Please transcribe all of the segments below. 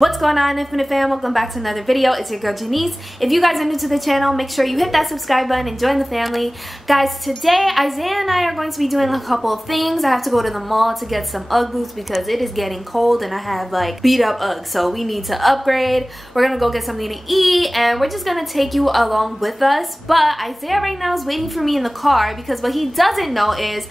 What's going on Infinite Fam? Welcome back to another video. It's your girl Janiece. If you guys are new to the channel, make sure you hit that subscribe button and join the family. Guys, today Isaiah and I are going to be doing a couple of things. I have to go to the mall to get some Ugg boots because it is getting cold and I have like beat up Ugg. So we need to upgrade. We're gonna go get something to eat and we're just gonna take you along with us. But Isaiah right now is waiting for me in the car because what he doesn't know is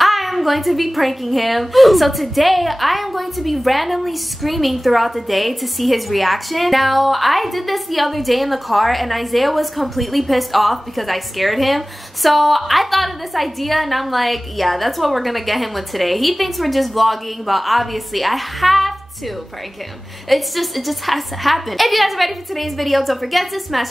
I am going to be pranking him. so today I am going to be randomly screaming throughout the day to see his reaction. Now, I did this the other day in the car and Isaiah was completely pissed off because I scared him. So I thought of this idea and I'm like, yeah, that's what we're gonna get him with today. He thinks we're just vlogging, but obviously I have to prank him. It's just, it just has to happen. If you guys are ready for today's video, don't forget to smash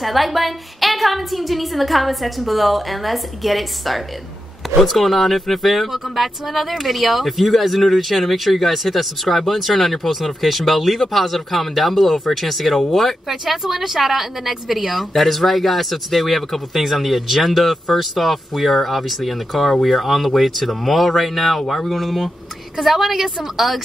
that like button and comment Team Janiece in the comment section below and let's get it started. What's going on, Infinite Fam? Welcome back to another video. If you guys are new to the channel, make sure you guys hit that subscribe button, turn on your post notification bell, leave a positive comment down below for a chance to get a what? For a chance to win a shout out in the next video. That is right, guys. So today we have a couple things on the agenda. First off, we are obviously in the car. We are on the way to the mall right now. Why are we going to the mall? Because I want to get some UGG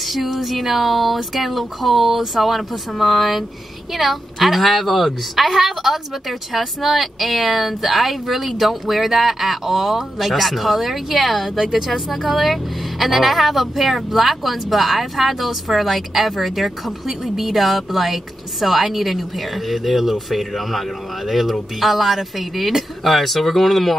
shoes, you know. It's getting a little cold, so I want to put some on you know. You I have Uggs. I have Uggs, but they're chestnut, and I really don't wear that at all. Like chestnut. that color. Yeah, like the chestnut color. And then oh. I have a pair of black ones, but I've had those for like ever. They're completely beat up, like, so I need a new pair. They're, they're a little faded, I'm not gonna lie. They're a little beat. A lot of faded. Alright, so we're going to the mall,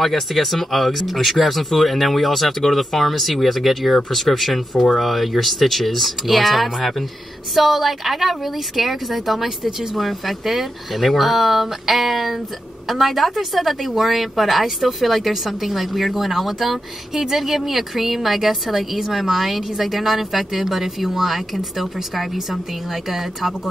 I guess, to get some Uggs. We should grab some food, and then we also have to go to the pharmacy. We have to get your prescription for uh, your stitches. You yeah, want to tell them what happened? So like I got really scared because I thought my stitches were infected. And they weren't. Um, and my doctor said that they weren't, but I still feel like there's something like weird going on with them. He did give me a cream, I guess, to like ease my mind. He's like, they're not infected, but if you want, I can still prescribe you something like a topical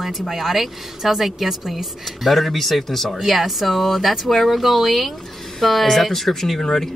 antibiotic. So I was like, yes, please. Better to be safe than sorry. Yeah, so that's where we're going. But is that prescription even ready?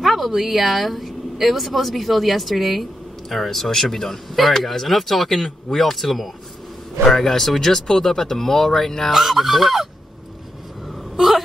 Probably, yeah. It was supposed to be filled yesterday. All right, so it should be done. All right, guys, enough talking. We off to the mall. All right, guys, so we just pulled up at the mall right now. Your boy. what?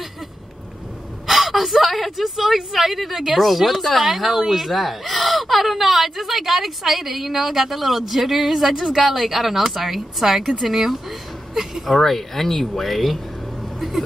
I'm sorry, I'm just so excited to get Bro, shoes what the finally. hell was that? I don't know. I just like got excited, you know, got the little jitters. I just got like, I don't know. Sorry, sorry. Continue. All right. Anyway,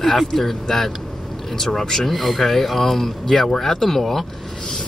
after that interruption, okay. Um, yeah, we're at the mall.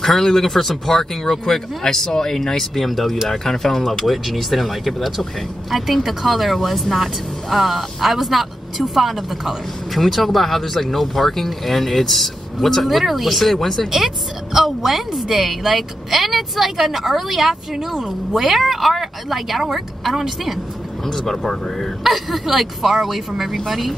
Currently looking for some parking real quick. Mm -hmm. I saw a nice BMW that I kind of fell in love with. Janiece didn't like it, but that's okay. I think the color was not, uh, I was not too fond of the color. Can we talk about how there's like no parking and it's What's literally? What, what's today? Wednesday? It's a Wednesday, like, and it's like an early afternoon. Where are like? I don't work. I don't understand. I'm just about to park right here. like far away from everybody.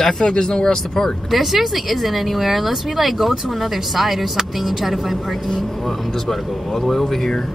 I feel like there's nowhere else to park. There seriously isn't anywhere unless we like go to another side or something and try to find parking. Well, I'm just about to go all the way over here.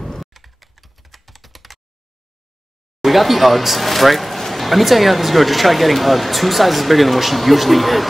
We got the Uggs, right? Let me tell you how this girl just tried getting Ugg two sizes bigger than what she usually is.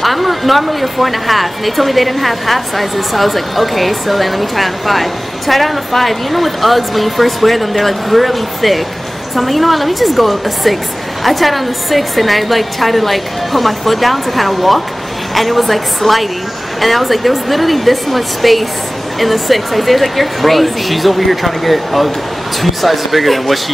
I'm normally a four and a half, and they told me they didn't have half sizes, so I was like, okay, so then let me try on a five. Tried on a five. You know with Uggs, when you first wear them, they're like really thick. So I'm like, you know what, let me just go a six. I tried on the six, and I like tried to like put my foot down to kind of walk, and it was like sliding. And I was like, there was literally this much space in the six. Isaiah's like, you're crazy. Bro, she's over here trying to get Ugg two sizes bigger than what she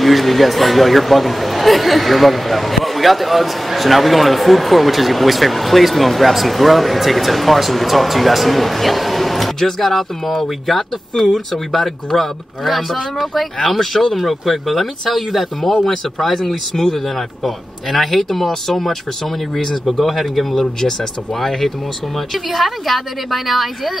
usually gets. Like, yo, you're bugging for that. You're bugging for that one we got the Uggs. So now we're going to the food court, which is your boy's favorite place. We're going to grab some grub and take it to the car so we can talk to you guys some more. Yep. Just got out the mall. We got the food, so we bought a grub. All right, I'm show them real quick? I'm gonna show them real quick, but let me tell you that the mall went surprisingly smoother than I thought. And I hate the mall so much for so many reasons, but go ahead and give them a little gist as to why I hate the mall so much. If you haven't gathered it by now, Isaiah,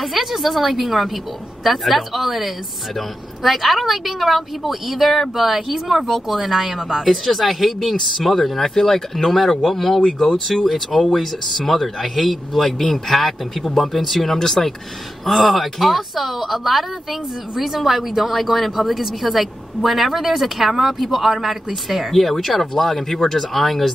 Isaiah just doesn't like being around people. That's I that's don't. all it is. I don't. Like I don't like being around people either, but he's more vocal than I am about it's it. It's just I hate being smothered, and I feel like no matter what mall we go to, it's always smothered. I hate like being packed and people bump into you and I'm just like, oh, Oh, I can't. Also, a lot of the things, the reason why we don't like going in public is because like whenever there's a camera, people automatically stare. Yeah, we try to vlog and people are just eyeing us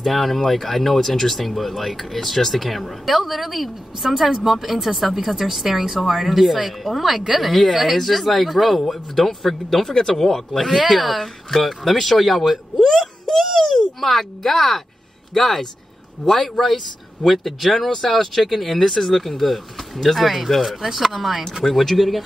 down. I'm like, I know it's interesting, but like it's just the camera. They'll literally sometimes bump into stuff because they're staring so hard, and yeah. it's like, oh my goodness. Yeah, like, it's just, just like, bro, don't for, don't forget to walk. Like, yeah. You know, but let me show y'all what. Ooh, my God, guys white rice with the General Tso's chicken, and this is looking good. This is looking right, good. Let's show them mine. Wait, what'd you get again?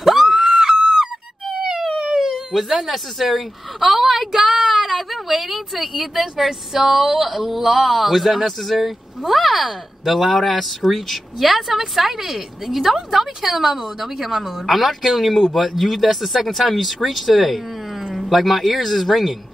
Was that necessary? Oh my god, I've been waiting to eat this for so long. Was that necessary? What? The loud ass screech? Yes, I'm excited. You don't don't be killing my mood. Don't be killing my mood. I'm not killing your mood, but you that's the second time you screeched today. Mm. Like my ears is ringing.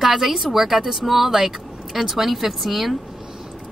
Guys, I used to work at this mall like in 2015,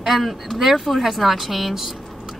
and their food has not changed.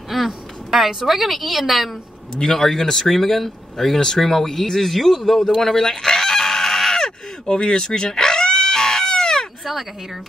Mm. All right, so we're gonna eat and then. You gonna, are you gonna scream again? Are you gonna scream while we eat? Is you the, the one over here like ah! over here screeching ah! You sound like a hater.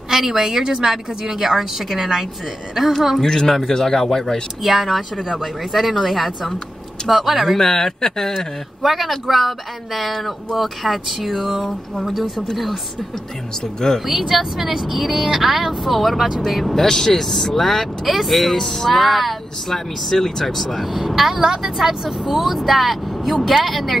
Anyway, you're just mad because you didn't get orange chicken and I did. You're just mad because I got white rice. yeah, I know I should have got white rice. I didn't know they had some. But whatever. You mad? We're gonna grub and then we'll catch you when we're doing something else. Damn, this look good. we just finished eating. I am full. What about you, babe? That shit slapped. It It slapped. slapped. Slapped me silly type slap. I love the types of foods that you get and they're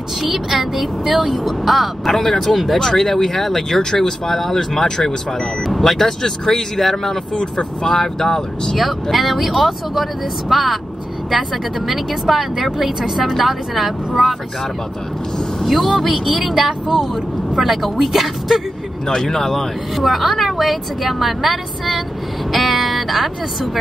cheap and they fill you up. I don't think I told him that What? tray that we had, like your tray was five dollars, my tray was five dollars. Like that's just crazy that amount of food for five dollars. Yep. And then we also go to this spot that's like a Dominican spot and their plates are seven dollars and I promise Forgot you, about that. you will be eating that food for like a week after. No, you're not lying. We're on our way to get my medicine and I'm just super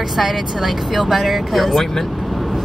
excited to like feel better Your because ointment,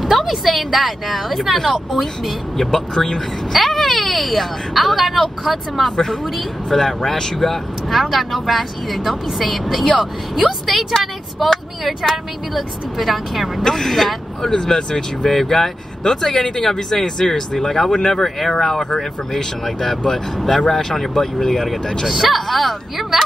don't be saying that now. It's Your- not no ointment. your butt cream Hey! I don't got no cuts in my For- booty. for that rash you got. I don't got no rash either. Don't be saying that. Yo, you stay trying to expose me or try to make me look stupid on camera. Don't do that. I'm just messing with you, babe. Guy, don't take anything I be saying seriously. Like I would never air out her information like that. But that rash on your butt, you really gotta get that checked Shut out. up. You're mad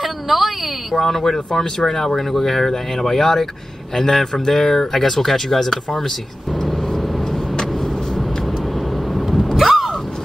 annoying. We're on our way to the pharmacy right now. We're gonna go get her that antibiotic, and then from there, I guess we'll catch you guys at the pharmacy.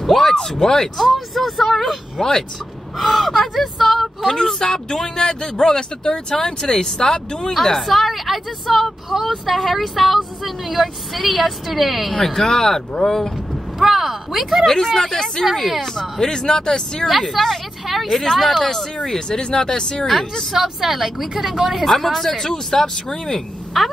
What? What? Oh, I'm so sorry. What? I just saw a post. Can you stop doing that? Bro, that's the third time today. Stop doing that. I'm sorry. I just saw a post that Harry Styles is in New York City yesterday. Oh my god, bro. Bruh, we could have It is not that serious. Him. It is not that serious. Yes, sir. Harry It is Styles. not that serious. It is not that serious. I'm just so upset. Like, we couldn't go to his I'm concert. upset too. Stop screaming. I'm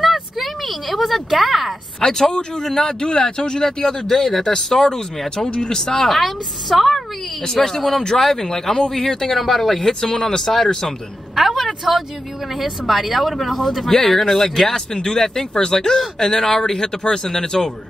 not screaming. It was a gas. I told you to not do that. I told you that the other day. That that startles me. I told you to stop. I'm sorry. Especially when I'm driving. Like I'm over here thinking I'm about to like hit someone on the side or something. I would have told you if you were gonna hit somebody. That would have been a whole different. Yeah, you're gonna like gasp and do that thing first, like, and then I already hit the person. Then it's over.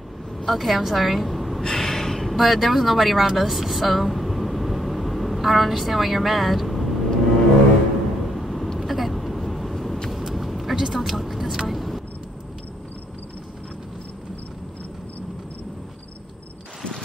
Okay, I'm sorry. But there was nobody around us, so I don't understand why you're mad. Okay. Or just don't talk. That's fine.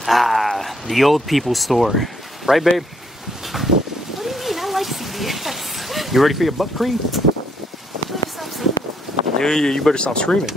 Ah, the old people store. Right, babe? What do you mean? I like CVS. You ready for your butt cream? Please stop saying. Yeah, yeah. You better stop screaming.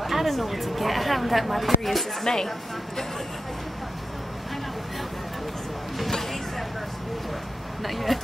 I don't know what to get. I haven't got my period since May. Not yet.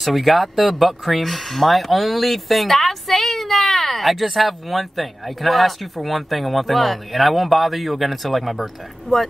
So we got the butt cream. My only thing. Stop saying that. I just have one thing. I can I ask you for one thing and one thing What? only, and I won't bother you again until like my birthday. what?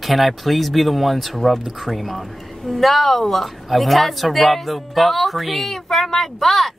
Can I please be the one to rub the cream on? No. I want to rub the butt no cream. for my butt.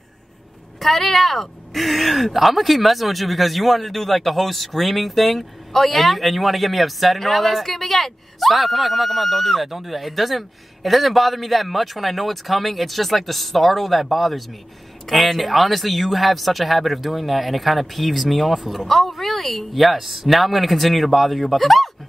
Cut it out. I'm gonna keep messing with you because you wanted to do like the whole screaming thing, Oh yeah. and you and you want to get me upset and, And all I'm gonna that. scream again. Stop! Come on, come on, come on! Don't do that! Don't do that! It doesn't. It doesn't bother me that much when I know it's coming. It's just like the startle that bothers me. And Gotcha. honestly, you have such a habit of doing that, and it kind of peeves me off a little bit. Oh really? Yes. Now I'm gonna continue to bother you about the.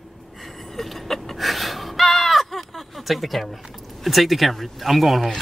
Take the camera. Take the camera. I'm going home.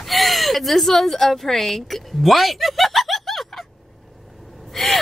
This was a prank. What?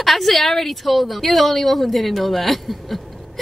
Actually, I already told them. You're the only one who didn't know that.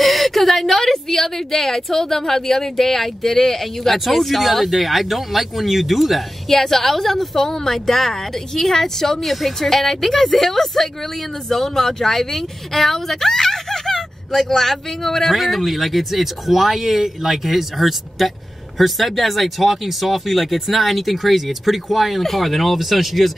Cause I noticed the other day. I told them how the other day I did it, and you got. I told you pissed the other day. I don't like when you do that. Yeah, so I was on the phone with my dad. He had showed me a picture, and I think Isaiah was like really in the zone while driving, and I was like, like laughing or whatever. randomly like it's it's quiet like his her ste- her stepdad's like talking softly like it's not anything crazy it's pretty quiet in the car then all of a sudden she just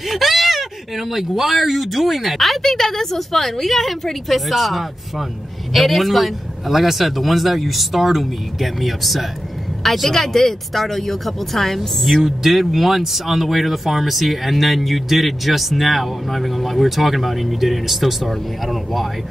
"Ah!" and i'm like why are you doing that I think that this was fun. We got him pretty pissed it's off. It's not fun It is where- like i said the ones that you startle me get me upset I think I did startle you a couple times. You did once on the way to the pharmacy, and then you did it just now. I'm not even gonna lie. We were talking about it, and you did it, and it still startled me. I don't know why,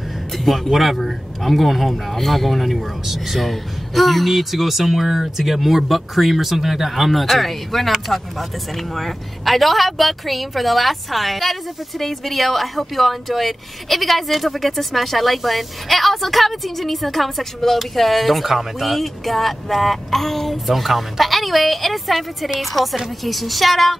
but whatever. I'm going home now. I'm not going anywhere else. So if you need to go somewhere to get more butt cream or something like that, I'm not. All taking right, we're not talking about this anymore. I don't have butt cream for the last time. That is it for today's video. I hope you all enjoyed. If you guys did, don't forget to smash that like button. And also comment Team Janiece in the comment section below because Don't comment we got that ass. Don't comment. But anyway, it is time for today's post notification shout out.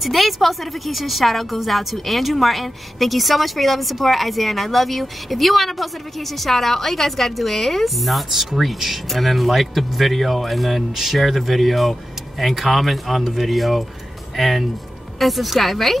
Today's post notification shout out goes out to Andrew Martin. Thank you so much for your love and support, Isaiah, and I love you. If you want a post notification shout out, all you guys gotta do is Not screech, and then like the video, and then share the video, and comment on the video, and and subscribe, right?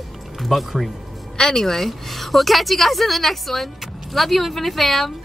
butt cream. Anyway, we'll catch you guys in the next one. Love you, Infinite Fam.